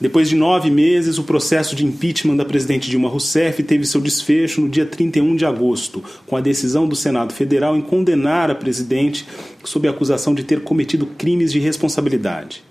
Depois de nove meses, o processo de impeachment da presidente Dilma Rousseff teve seu desfecho no dia 31 de agosto, com a decisão do Senado Federal em condenar a presidente sob a acusação de ter cometido crimes de responsabilidade.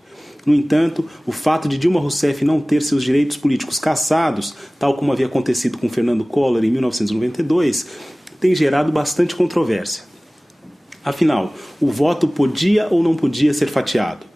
No entanto, o fato de Dilma Rousseff não ter seus direitos políticos cassados, tal como havia acontecido com Fernando Collor em 1992, tem gerado bastante controvérsia. Afinal, o voto podia ou não podia ser fatiado?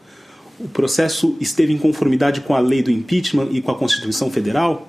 O processo esteve em conformidade com a lei do impeachment e com a Constituição Federal?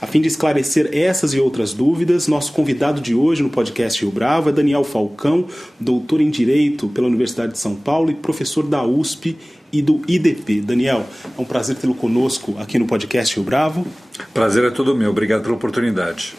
A fim de esclarecer essas e outras dúvidas, nosso convidado de hoje no podcast Rio Bravo é Daniel Falcão, doutor em Direito pela Universidade de São Paulo e professor da USP e do IDP. Daniel, é um prazer tê-lo conosco aqui no podcast Rio Bravo. Prazer é todo meu, obrigado pela oportunidade.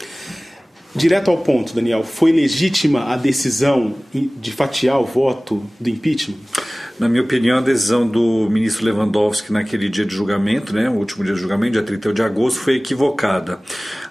Direto ao ponto, Daniel, foi legítima a decisão de fatiar o voto do impeachment? Na minha opinião, a decisão do ministro Lewandowski naquele dia de julgamento, né, o último dia de julgamento, dia 31 de agosto, foi equivocada.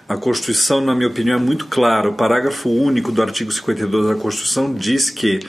A Constituição, na minha opinião, é muito clara. O parágrafo único do artigo 52 da Constituição diz que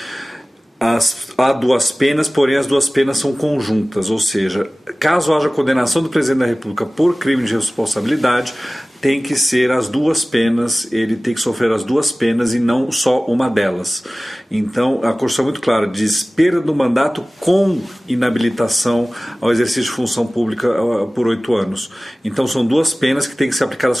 as, há duas penas, porém as duas penas são conjuntas, ou seja, caso haja condenação do presidente da República por crime de responsabilidade, tem que ser as duas penas, ele tem que sofrer as duas penas e não só uma delas. Então, a Constituição é muito clara, diz perda do mandato com inabilitação ao exercício de função pública uh, por oito anos. Então, são duas penas que têm que ser aplicadas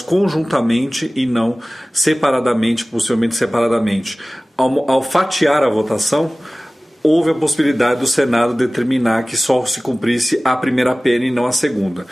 conjuntamente e não separadamente, possivelmente separadamente. Ao, ao fatiar a votação, houve a possibilidade do Senado determinar que só se cumprisse a primeira pena e não a segunda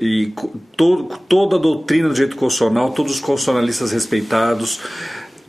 e to, toda a doutrina do direito constitucional, todos os constitucionalistas respeitados,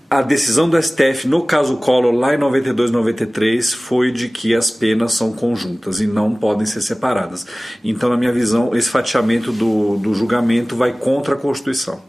a decisão do STF no caso Collor lá em 92 93 foi de que as penas são conjuntas e não podem ser separadas. Então, na minha visão, esse fatiamento do, do julgamento vai contra a Constituição.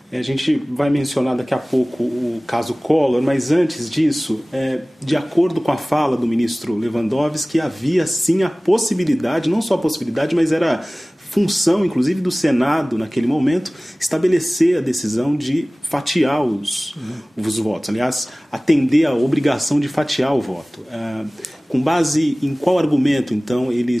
É, a gente vai mencionar daqui a pouco o caso Collor, mas antes disso, é, de acordo com a fala do ministro Lewandowski, havia sim a possibilidade, não só a possibilidade, mas era função, inclusive, do Senado, naquele momento, estabelecer a decisão de fatiar os, uhum. os votos. Aliás, atender à obrigação de fatiar o voto. Uh, com base em qual argumento, então, ele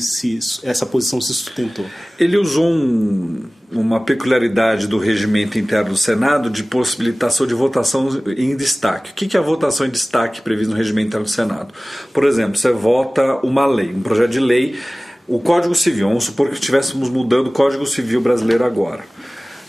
se, essa posição se sustentou? Ele usou um, uma peculiaridade do regimento interno do Senado de possibilitação de votação em destaque. O que é a votação em destaque prevista no regimento interno do Senado? Por exemplo, você vota uma lei, um projeto de lei o Código Civil, vamos supor que estivéssemos mudando o Código Civil brasileiro agora.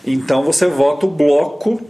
Então você vota o bloco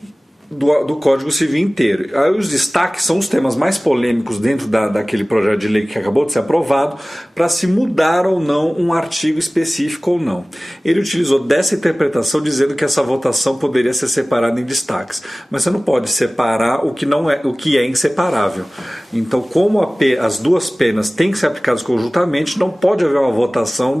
do, do Código Civil inteiro. Aí os destaques são os temas mais polêmicos dentro da, daquele projeto de lei que acabou de ser aprovado, para se mudar ou não um artigo específico ou não. Ele utilizou dessa interpretação dizendo que essa votação poderia ser separada em destaques, mas você não pode separar o que não é o que é inseparável. Então, como P, as duas penas têm que ser aplicadas conjuntamente, não pode haver uma votação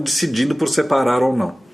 decidindo por separar ou não.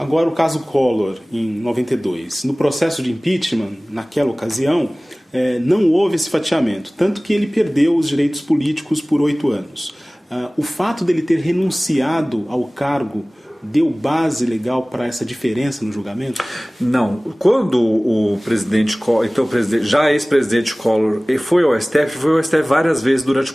Agora, o caso Collor, em 92. No processo de impeachment, naquela ocasião, é, não houve esse fatiamento, tanto que ele perdeu os direitos políticos por oito anos. Ah, o fato dele ter renunciado ao cargo deu base legal para essa diferença no julgamento? Não. Quando o presidente Collor, então presidente, já ex-presidente Collor foi ao STF, foi ao STF várias vezes durante o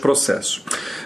processo.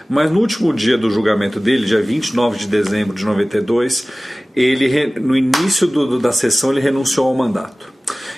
Mas no último dia do julgamento dele, dia 29 de dezembro de 92, ele no início do, da sessão ele renunciou ao mandato.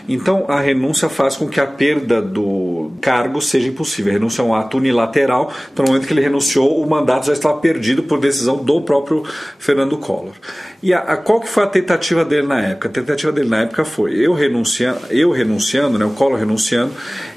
Então, a renúncia faz com que a perda do cargo seja impossível. A renúncia é um ato unilateral. Então, no momento que ele renunciou, o mandato já estava perdido por decisão do próprio Fernando Collor. E a, a, qual que foi a tentativa dele na época? A tentativa dele na época foi eu renunciando, eu renunciando, né, o Collor renunciando,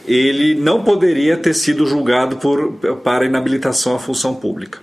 ele não poderia ter sido julgado por, para inabilitação à função pública.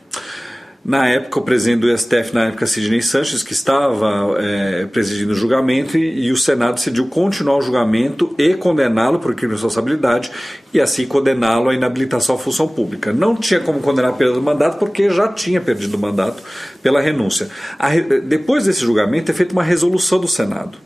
Na época, o presidente do STF, na época, Sidney Sanches, que estava é, presidindo o julgamento, e, e, o Senado decidiu continuar o julgamento e condená-lo por crime de responsabilidade e assim condená-lo à inabilitação à função pública. Não tinha como condenar a perda do mandato porque já tinha perdido o mandato pela renúncia. A, depois desse julgamento é feita uma resolução do Senado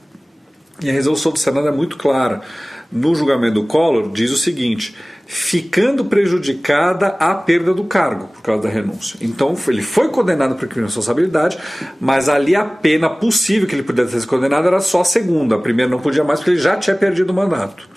E a resolução do Senado é muito clara. No julgamento do Collor, diz o seguinte: ficando prejudicada a perda do cargo por causa da renúncia. Então ele foi condenado por crime de responsabilidade, mas ali a pena possível que ele pudesse sido condenado era só a segunda. A primeira não podia mais porque ele já tinha perdido o mandato.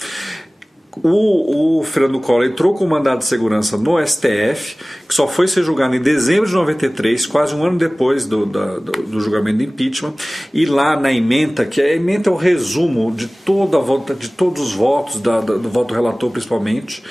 O, o Fernando Collor entrou com o mandado de segurança no STF, que só foi ser julgado em dezembro de 93, quase um ano depois do, do, do julgamento do impeachment. E lá na emenda, que a emenda é o resumo de toda a volta, de todos os votos, da, do voto relator principalmente,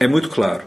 é muito claro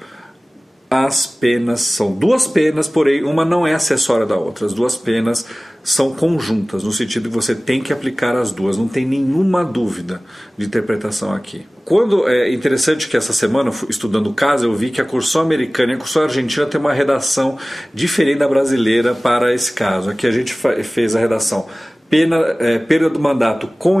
as penas são duas penas, porém uma não é acessória da outra. As duas penas são conjuntas, no sentido que você tem que aplicar as duas, não tem nenhuma dúvida de interpretação aqui. Quando é interessante que essa semana, estudando o caso, eu vi que a Constituição americana e a Constituição argentina tem uma redação diferente da brasileira para esse caso. Aqui a gente fez a redação pena, é, perda do mandato com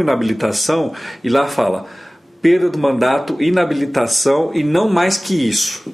inabilitação e lá fala perda do mandato, inabilitação e não mais que isso.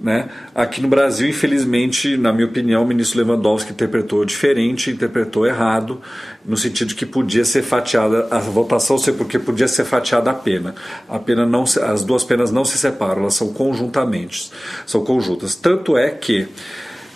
Né? Aqui no Brasil, infelizmente, na minha opinião, o ministro Lewandowski interpretou diferente, interpretou errado, no sentido de que podia ser fatiada a votação, sei porque podia ser fatiada a pena. A pena não, as duas penas não se separam, elas são conjuntamente, são conjuntas. Tanto é que,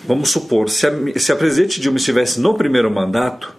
vamos supor, se a, se a presidente Dilma estivesse no primeiro mandato,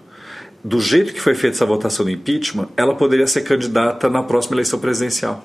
do jeito que foi feita essa votação do impeachment, ela poderia ser candidata na próxima eleição presidencial.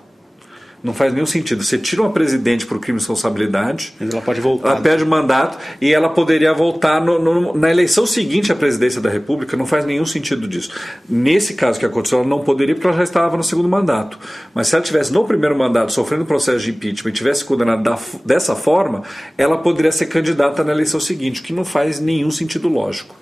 Não faz nenhum sentido. Você tira uma presidente por crime de responsabilidade. Mas ela pode voltar. Ela perde o mandato e ela poderia voltar no, no, na eleição seguinte à presidência da República. Não faz nenhum sentido disso. Nesse caso que aconteceu, ela não poderia porque ela já estava no segundo mandato. Mas se ela tivesse no primeiro mandato sofrendo processo de impeachment e tivesse condenado da, dessa forma, ela poderia ser candidata na eleição seguinte, o que não faz nenhum sentido lógico.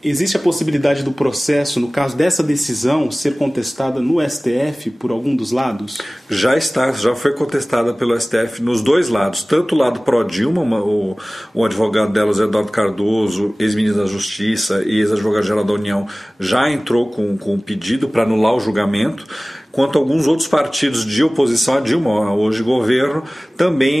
Existe a possibilidade do processo, no caso dessa decisão, ser contestada no STF por algum dos lados? Já está, já foi contestada pelo STF nos dois lados, tanto o lado pró-Dilma, o, o advogado dela, Zé Eduardo Cardoso, ex-ministro da Justiça e ex-advogado-geral da União, já entrou com, com um pedido para anular o julgamento, quanto alguns outros partidos de oposição a Dilma, hoje governo, também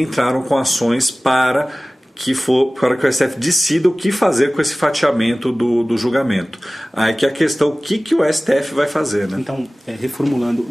entraram com ações para que for para que o STF decida o que fazer com esse fatiamento do, do julgamento. Aí que a questão, o que, que o STF vai fazer, né? Então, é, reformulando,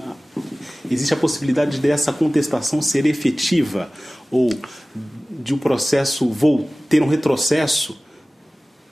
existe a possibilidade dessa contestação ser efetiva ou de o um processo ter um retrocesso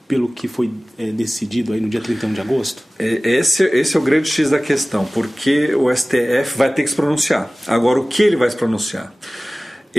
pelo que foi é, decidido aí no dia 31 de agosto? É, esse, esse é o grande X da questão, porque o STF vai ter que se pronunciar. Agora, o que ele vai se pronunciar?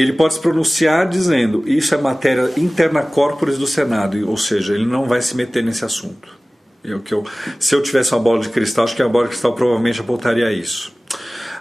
Ele pode se pronunciar dizendo isso é matéria interna corporis do Senado, ou seja, ele não vai se meter nesse assunto. Eu, que eu, se eu tivesse uma bola de cristal, acho que a bola de cristal provavelmente apontaria isso.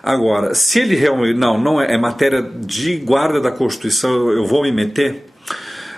Agora, se ele realmente. Não, não é, é matéria de guarda da Constituição, eu, eu vou me meter.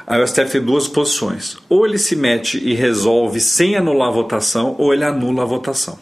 Aí o STF tem duas posições. Ou ele se mete e resolve sem anular a votação, ou ele anula a votação.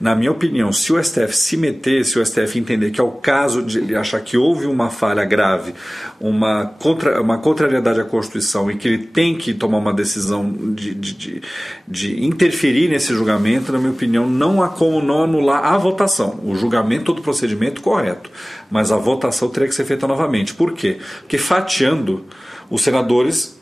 Na minha opinião, se o STF se meter, se o STF entender que é o caso de ele achar que houve uma falha grave, uma, contra, uma contrariedade à Constituição e que ele tem que tomar uma decisão de, de, de, de interferir nesse julgamento, na minha opinião, não há como não anular a votação. O julgamento, todo o procedimento correto, mas a votação teria que ser feita novamente. Por quê? Porque fatiando os senadores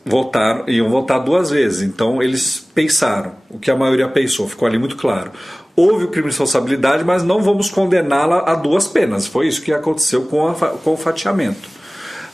votaram, iam votar duas vezes. Então eles pensaram, o que a maioria pensou, ficou ali muito claro. Houve o crime de responsabilidade, mas não vamos condená-la a duas penas. Foi isso que aconteceu com, a, com o fatiamento.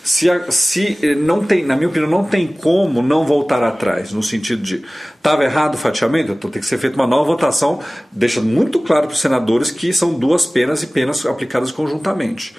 Se, a, se eh, não tem, na minha opinião, não tem como não voltar atrás, no sentido de estava errado o fatiamento, então tem que ser feita uma nova votação, deixando muito claro para os senadores que são duas penas e penas aplicadas conjuntamente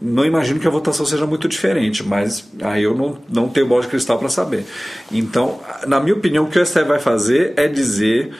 não imagino que a votação seja muito diferente, mas aí eu não, não tenho bola de cristal para saber. Então, na minha opinião, o que o STF vai fazer é dizer,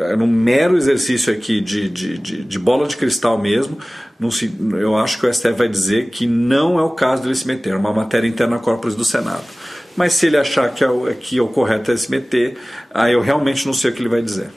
é num mero exercício aqui de, de, de, de bola de cristal mesmo, se, eu acho que o STF vai dizer que não é o caso dele se meter, é uma matéria interna corpus do Senado. Mas se ele achar que, é, que é o correto é se meter, aí eu realmente não sei o que ele vai dizer.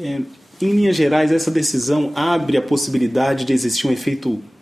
É, em linhas gerais, essa decisão abre a possibilidade de existir um efeito é,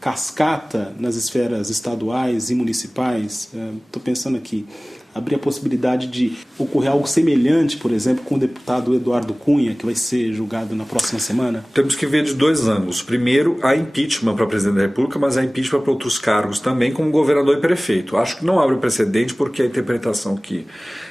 cascata nas esferas estaduais e municipais. Estou é, pensando aqui, abrir a possibilidade de ocorrer algo semelhante, por exemplo, com o deputado Eduardo Cunha, que vai ser julgado na próxima semana? Temos que ver de dois ângulos. Primeiro, há impeachment para presidente da República, mas há impeachment para outros cargos também, como governador e prefeito. Acho que não abre precedente porque a interpretação que,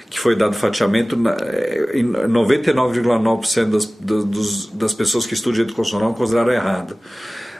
que foi dado fatiamento, é, em 99,9% das, das, das pessoas que estudam direito constitucional consideraram errada.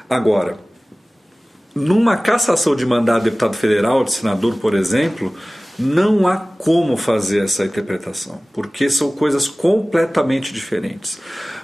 Agora, numa cassação de mandato de deputado federal, de senador, por exemplo, não há como fazer essa interpretação, porque são coisas completamente diferentes.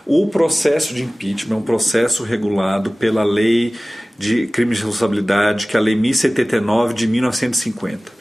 O processo de impeachment é um processo regulado pela lei de crime de responsabilidade, que é a Lei 1079 de 1950.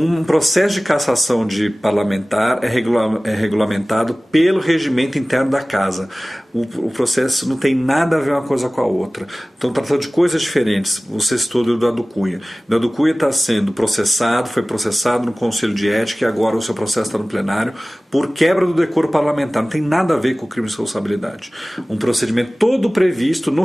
Um processo de cassação de parlamentar é, regula é regulamentado pelo regimento interno da casa. O, o, processo não tem nada a ver uma coisa com a outra. Estão tratando de coisas diferentes. Você citou do Eduardo Cunha. O Eduardo Cunha está sendo processado, foi processado no Conselho de Ética e agora o seu processo está no plenário por quebra do decoro parlamentar. Não tem nada a ver com o crime de responsabilidade. Um procedimento todo previsto no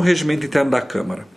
regimento interno da Câmara.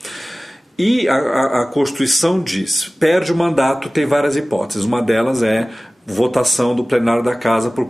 E a, a, a Constituição diz: perde o mandato, tem várias hipóteses. Uma delas é votação do plenário da casa por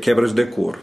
quebra de decoro.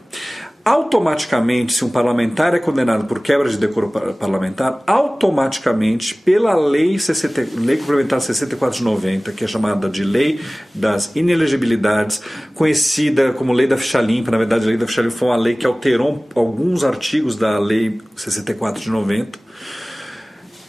Automaticamente, se um parlamentar é condenado por quebra de decoro parlamentar, automaticamente, pela lei, 60, lei complementar 64 de 90, que é chamada de Lei das Inelegibilidades, conhecida como Lei da Ficha Limpa, na verdade, a Lei da Ficha Limpa foi uma lei que alterou alguns artigos da Lei 64 de 90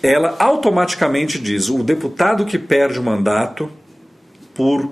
ela automaticamente diz: o deputado que perde o mandato por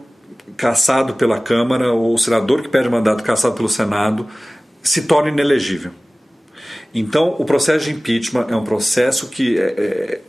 caçado pela Câmara ou o senador que perde o mandato caçado pelo Senado se torna inelegível. Então, o processo de impeachment é um processo que é, é,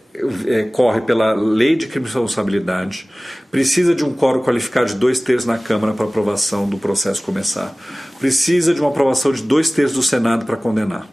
é, corre pela lei de crime de responsabilidade, precisa de um quórum qualificado de dois terços na Câmara para aprovação do processo começar, precisa de uma aprovação de dois terços do Senado para condenar.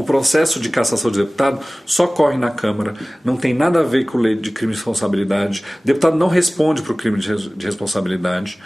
O processo de cassação de deputado só corre na Câmara, não tem nada a ver com lei de crime de responsabilidade. Deputado não responde para o crime de responsabilidade.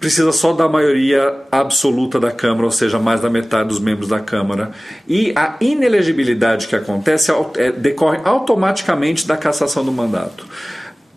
Precisa só da maioria absoluta da Câmara, ou seja, mais da metade dos membros da Câmara. E a inelegibilidade que acontece é, decorre automaticamente da cassação do mandato.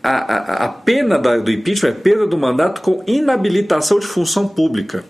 A, a, a pena da, do impeachment é perda do mandato com inabilitação de função pública.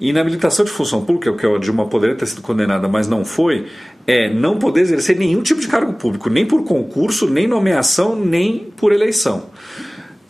Inabilitação de função pública, o que a Dilma poderia ter sido condenada, mas não foi, é não poder exercer nenhum tipo de cargo público, nem por concurso, nem nomeação, nem por eleição.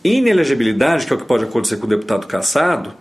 Inelegibilidade, que é o que pode acontecer com o deputado cassado,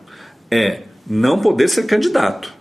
é não poder ser candidato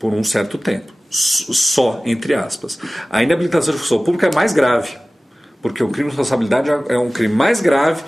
por um certo tempo, só, entre aspas. A inabilitação de função pública é mais grave, porque o crime de responsabilidade é um crime mais grave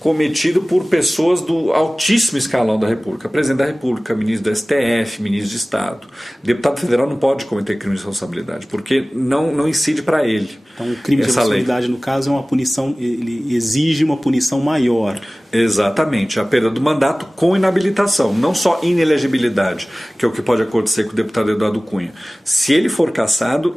cometido por pessoas do altíssimo escalão da República. Presidente da República, ministro do STF, ministro de Estado. Deputado federal não pode cometer crime de responsabilidade, porque não, não incide para ele. Então, o crime de responsabilidade, lei. no caso, é uma punição, ele exige uma punição maior. Exatamente, a perda do mandato com inabilitação, não só inelegibilidade, que é o que pode acontecer com o deputado Eduardo Cunha. Se ele for cassado,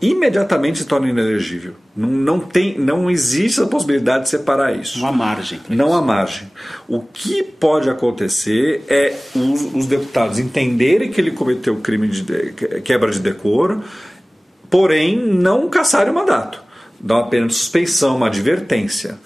imediatamente se torna inelegível. Não, não, tem, não existe a possibilidade de separar isso. Não há margem. Não há margem. O que pode acontecer é os, os deputados entenderem que ele cometeu crime de, de quebra de decoro, porém não caçarem o mandato. Dá uma pena de suspeição, uma advertência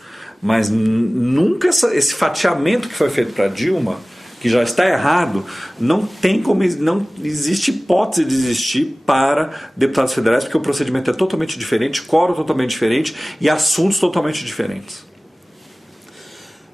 mas nunca essa, esse fatiamento que foi feito para Dilma, que já está errado, não tem como não existe hipótese de existir para deputados federais, porque o procedimento é totalmente diferente, coro totalmente diferente e assuntos totalmente diferentes.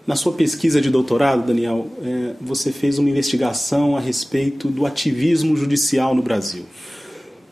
Na sua pesquisa de doutorado, Daniel, é, você fez uma investigação a respeito do ativismo judicial no Brasil.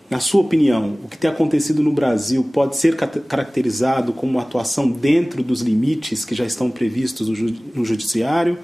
Na sua opinião, o que tem acontecido no Brasil pode ser caracterizado como uma atuação dentro dos limites que já estão previstos no judiciário?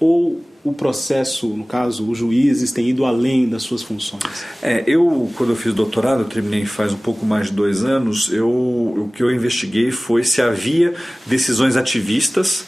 Ou o processo, no caso, os juízes têm ido além das suas funções? É, eu, quando eu fiz doutorado, eu terminei faz um pouco mais de dois anos, eu, o que eu investiguei foi se havia decisões ativistas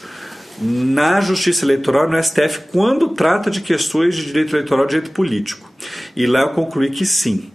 na Justiça Eleitoral no STF quando trata de questões de direito eleitoral e direito político. E lá eu concluí que sim.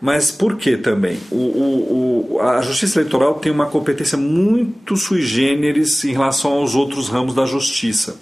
Mas por que também? O, o, o, a justiça eleitoral tem uma competência muito sui generis em relação aos outros ramos da justiça,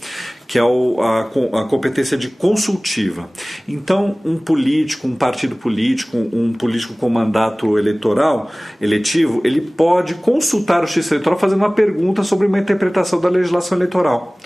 que é o, a, a, competência de consultiva. Então, um político, um partido político, um político com mandato eleitoral, eletivo, ele pode consultar a justiça eleitoral fazendo uma pergunta sobre uma interpretação da legislação eleitoral.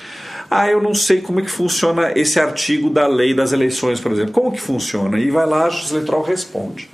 Ah, eu não sei como é que funciona esse artigo da lei das eleições, por exemplo. Como que funciona? E vai lá, a Justiça Eleitoral responde.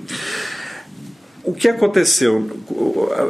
O que aconteceu?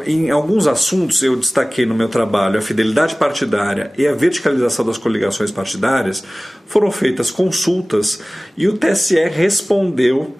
Em alguns assuntos eu destaquei no meu trabalho a fidelidade partidária e a verticalização das coligações partidárias. Foram feitas consultas e o TSE respondeu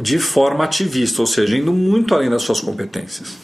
de forma ativista, ou seja, indo muito além das suas competências.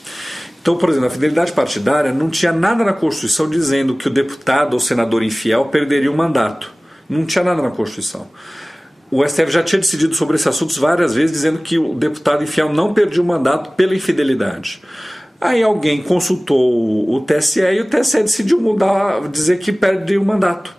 Então, por exemplo, a fidelidade partidária não tinha nada na Constituição dizendo que o deputado ou senador infiel perderia o mandato. Não tinha nada na Constituição. O STF já tinha decidido sobre esses assuntos várias vezes, dizendo que o deputado infiel não perdia o mandato pela infidelidade. Aí alguém consultou o TSE e o TSE decidiu mudar, dizer que perde o mandato.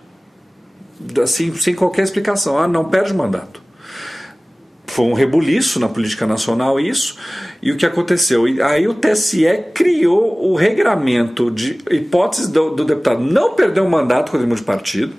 Assim, sem qualquer explicação. Ah, não perde o mandato. Foi um rebuliço na política nacional isso. E o que aconteceu? Aí o TSE criou o regramento de hipótese do, do deputado não perder o mandato quando ele muda de partido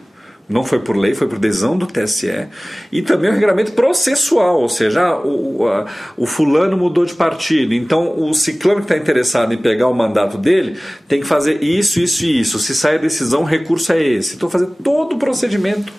não foi por lei, foi por decisão do TSE, e também o regulamento processual, ou seja, ah, o, a, o fulano mudou de partido, então o ciclano que está interessado em pegar o mandato dele tem que fazer isso, isso e isso. Se sai a decisão, o recurso é esse. Então, fazer todo o procedimento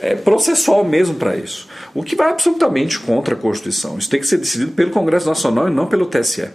é, processual mesmo para isso. O que vai absolutamente contra a Constituição. Isso tem que ser decidido pelo Congresso Nacional e não pelo TSE.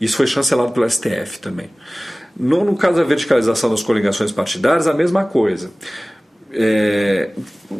Isso foi chancelado pelo STF também. No, no caso da verticalização das coligações partidárias, a mesma coisa é,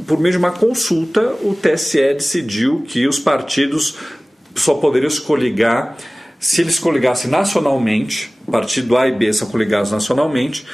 por meio de uma consulta, o TSE decidiu que os partidos só poderiam se coligar se eles coligassem nacionalmente, partido A e B são coligados nacionalmente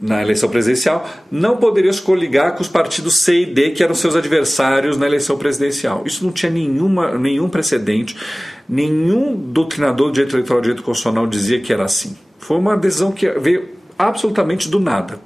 na eleição presidencial, não poderiam se coligar com os partidos C e D, que eram seus adversários na eleição presidencial. Isso não tinha nenhuma, nenhum precedente, nenhum doutrinador do direito eleitoral, do direito constitucional dizia que era assim. Foi uma decisão que veio absolutamente do nada.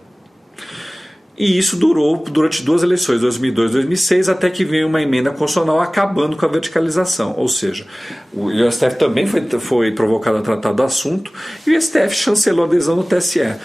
E isso durou durante duas eleições, 2002 e 2006, até que veio uma emenda constitucional acabando com a verticalização. Ou seja, o STF também foi, foi provocado a tratar do assunto e o STF chancelou a adesão do TSE.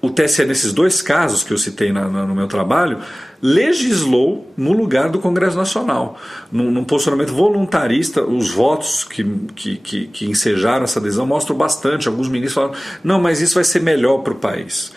O TSE, nesses dois casos que eu citei na, na, no meu trabalho, legislou no lugar do Congresso Nacional. Num, num posicionamento voluntarista, os votos que, que, que, que ensejaram essa adesão mostram bastante. Alguns ministros falaram: não, mas isso vai ser melhor para o país.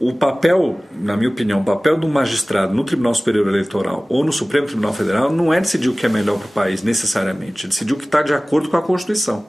O papel, na minha opinião, o papel do magistrado no Tribunal Superior Eleitoral ou no Supremo Tribunal Federal não é decidir o que é melhor para o país, necessariamente. É decidir o que está de acordo com a Constituição.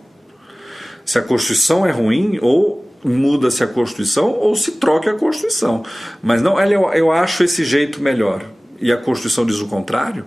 Se a Constituição é ruim, ou muda-se a Constituição, ou se troca a Constituição. Mas não, eu, eu acho esse jeito melhor. E a Constituição diz o contrário.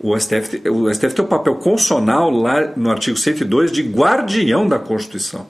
O STF, o STF tem o papel constitucional lá no artigo 102 de guardião da Constituição.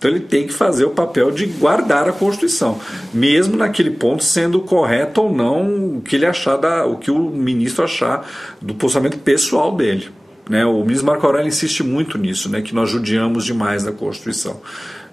Então ele tem que fazer o papel de guardar a Constituição, mesmo naquele ponto sendo correto ou não o que ele achar da, o que o ministro achar do posicionamento pessoal dele. Né? O ministro Marco Aurélio insiste muito nisso, né? que nós judiamos demais da Constituição.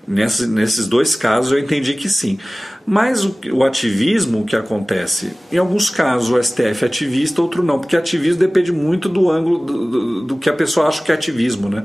Nesses, nesses dois casos eu entendi que sim. Mas o, o, ativismo que acontece, em alguns casos o STF é ativista, outro não, porque ativismo depende muito do ângulo do, do, do que a pessoa acha que é ativismo. Né?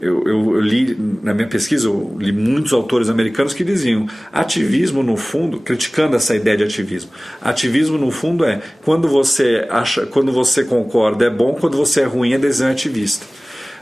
Eu, eu, eu, li, na minha pesquisa, eu li muitos autores americanos que diziam ativismo no fundo, criticando essa ideia de ativismo. Ativismo no fundo é quando você acha, quando você concorda é bom, quando você é ruim é desenho ativista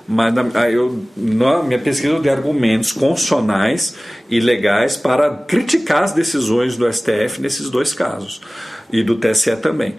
mas na, eu, na minha pesquisa eu dei argumentos constitucionais e legais para criticar as decisões do STF nesses dois casos e do TSE também.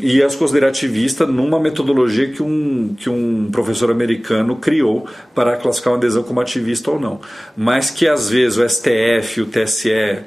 E as considerativistas numa metodologia que um, que um professor americano criou para classificar uma adesão como ativista ou não. Mas que às vezes o STF e o TSE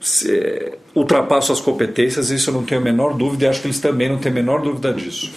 se, ultrapassam as competências, isso eu não tenho a menor dúvida e acho que eles também não têm a menor dúvida disso.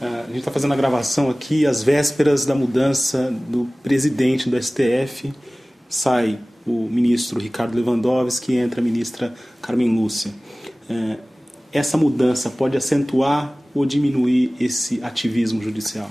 A gente está fazendo a gravação aqui às vésperas da mudança do presidente do STF. Sai o ministro Ricardo Lewandowski entra a ministra Carmen Lúcia. É, essa mudança pode acentuar ou diminuir esse ativismo judicial?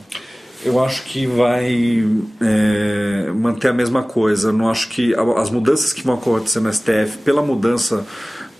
Eu acho que vai é, manter a mesma coisa. Não acho que as mudanças que vão acontecer no STF, pela mudança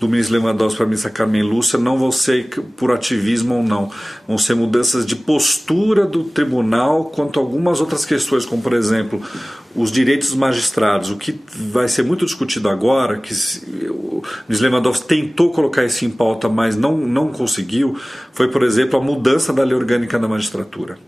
do ministro Lewandowski para a ministra Carmen Lúcia não vão ser por ativismo ou não. Vão ser mudanças de postura do tribunal quanto a algumas outras questões, como por exemplo os direitos dos magistrados. O que vai ser muito discutido agora, que o ministro Lewandowski tentou colocar isso em pauta, mas não, não conseguiu, foi, por exemplo, a mudança da lei orgânica da magistratura.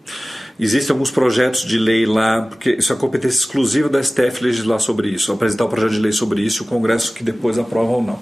Existem alguns projetos de lei lá, porque isso é competência exclusiva da STF legislar sobre isso, apresentar o um projeto de lei sobre isso o Congresso que depois aprova ou não.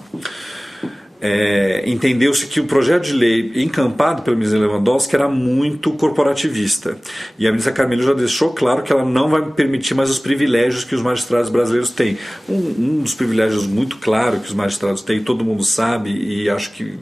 É, entendeu-se que o projeto de lei encampado pelo ministro Lewandowski era muito corporativista. E a ministra Carmelo já deixou claro que ela não vai permitir mais os privilégios que os magistrados brasileiros têm. Um, um dos privilégios muito claro que os magistrados têm, todo mundo sabe, e acho que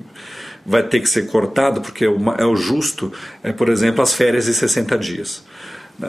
vai ter que ser cortado, porque é o justo, é, por exemplo, as férias de 60 dias.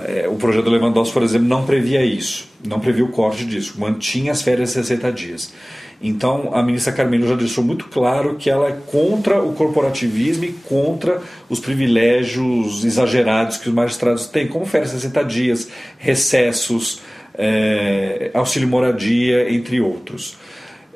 É, o projeto Lewandowski, por exemplo, não previa isso, não previa o corte disso, mantinha as férias de 60 dias. Então, a ministra Carmelo já deixou muito claro que ela é contra o corporativismo e contra os privilégios exagerados que os magistrados têm, como férias 60 dias, recessos, é, auxílio moradia, entre outros.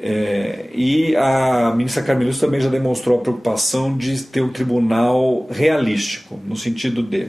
É, e a ministra Carmelus também já demonstrou a preocupação de ter um tribunal realístico, no sentido de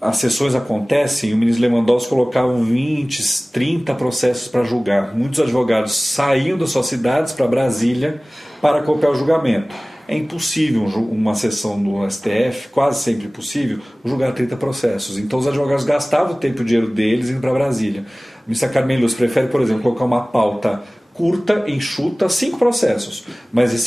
as sessões acontecem, o ministro Lewandowski colocava 20, 30 processos para julgar. Muitos advogados saíam das suas cidades para Brasília para acompanhar o julgamento. É impossível uma sessão do STF, quase sempre impossível, julgar 30 processos. Então os advogados gastavam o tempo e o dinheiro deles indo para Brasília. O ministro Carmen Luz prefere, por exemplo, colocar uma pauta curta, enxuta, cinco processos, mas esses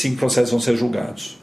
cinco processos vão ser julgados.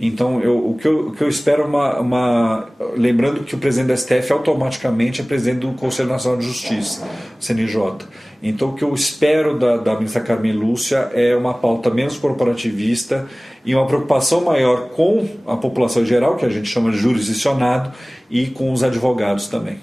Então, eu, o, que eu, o que eu espero é uma, uma. Lembrando que o presidente da STF automaticamente é presidente do Conselho Nacional de Justiça, CNJ. Então, o que eu espero da, da ministra Carmen Lúcia é uma pauta menos corporativista e uma preocupação maior com a população em geral, que a gente chama de jurisdicionado, e com os advogados também.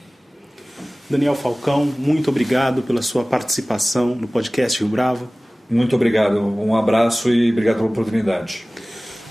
Daniel Falcão, muito obrigado pela sua participação no podcast Rio Bravo. Muito obrigado, um abraço e obrigado pela oportunidade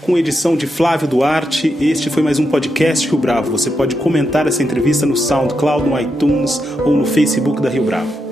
com edição de Flávio Duarte. Este foi mais um podcast Rio Bravo. Você pode comentar essa entrevista no SoundCloud, no iTunes ou no Facebook da Rio Bravo.